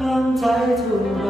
ห้ามใจเท่าไร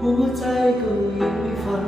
หัวใจก็ยังไม่ฟัง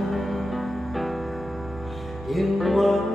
ยังหวัง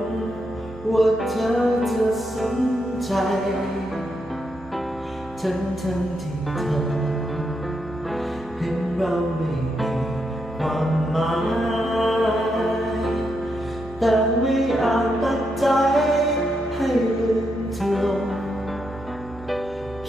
ว่าเธอจะสนใจทั้งทั้งที่เธอเห็นเราไม่มีความหมายแต่ไม่อาจตัด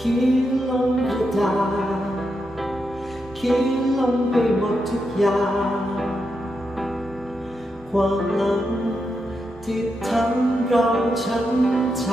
เขียนลงกระดาษเขียนลงไปหมดทุกอย่างความหลังที่ทำเราช้ำใจ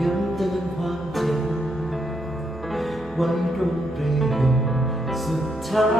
ย้ำเตือนความจริงไว้ตรงประโยคสุดท้า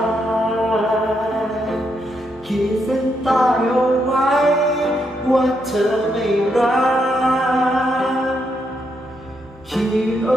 ยขีดเส้นใต้เอาไว้ ว่าเธอไม่รัก ขีดเอ